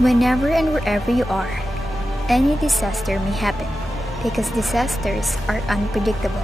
Whenever and wherever you are, any disaster may happen because disasters are unpredictable.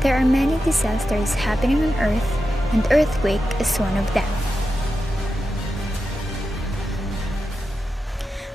There are many disasters happening on Earth, and earthquake is one of them.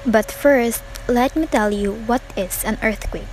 But first, let me tell you what is an earthquake.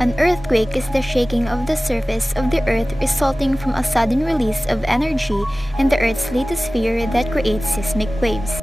An earthquake is the shaking of the surface of the earth resulting from a sudden release of energy in the earth's lithosphere that creates seismic waves.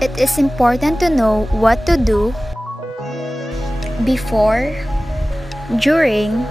It is important to know what to do before, during,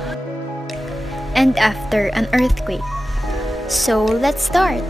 and after an earthquake. So let's start.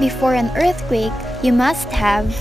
Before an earthquake, you must have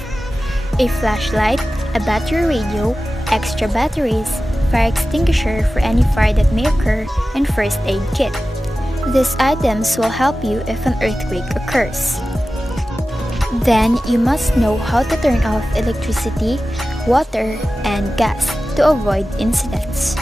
a flashlight, a battery radio, extra batteries, fire extinguisher for any fire that may occur, and first aid kit. These items will help you if an earthquake occurs. Then, you must know how to turn off electricity, water, and gas to avoid incidents.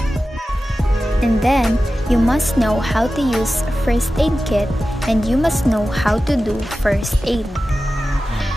And then, you must know how to use first aid kit and you must know how to do first aid.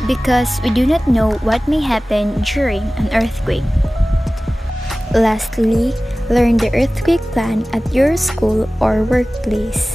Because we do not know what may happen during an earthquake. Lastly, learn the earthquake plan at your school or workplace.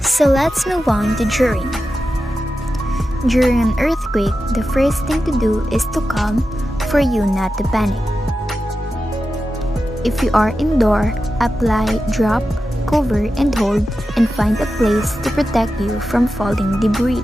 So let's move on to during. During an earthquake, the first thing to do is to calm for you not to panic. If you are indoor, apply, drop, cover, and hold, and find a place to protect you from falling debris.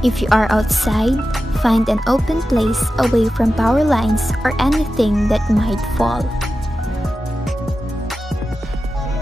If you are outside, find an open place away from power lines or anything that might fall.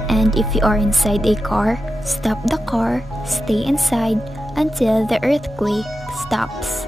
And if you are inside a car, stop the car, stay inside until the earthquake stops.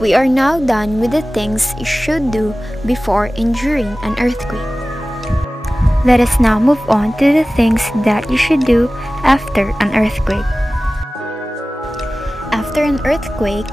We are now done with the things you should do before enduring an earthquake. Let us now move on to the things that you should do after an earthquake. After an earthquake,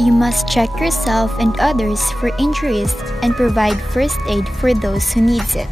you must check yourself and others for injuries and provide first aid for those who needs it.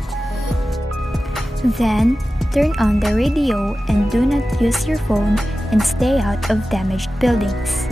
Then, turn on the radio and do not use your phone and stay out of damaged buildings.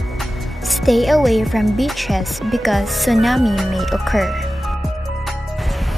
Stay away from beaches because tsunami may occur.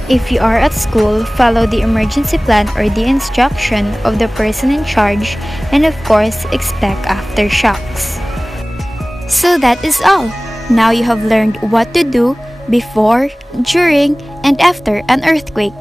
If you are at school, follow the emergency plan or the instruction of the person in charge and of course expect aftershocks. So that is all. Now you have learned what to do before, during, and after an earthquake.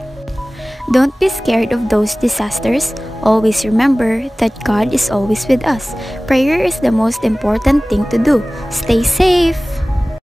Don't be scared of those disasters. Always remember that God is always with us. Prayer is the most important thing to do. Stay safe.